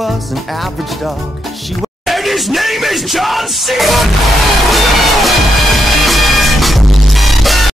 was an average dog. She was And his name is John Cena!